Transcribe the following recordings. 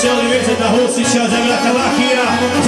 целый вечер до гости сейчас для Талахия.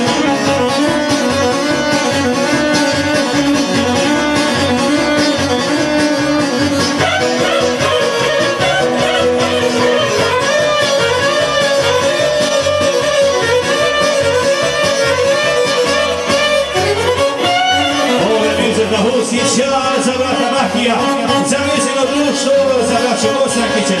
началось, Акитя,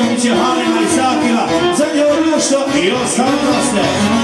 Bojovića, Hanena Isakila, Crnje Orljušo i ostalo ste.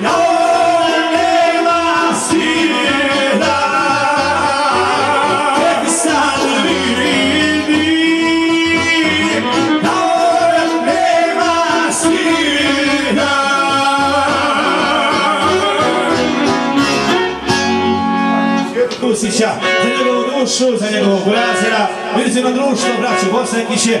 Mrsića, za njegovu dušu, za njegovog burazera, vizino društvo, braću Bosnekiće,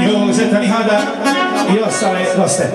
njegovog zeta Mihada i ostale goste.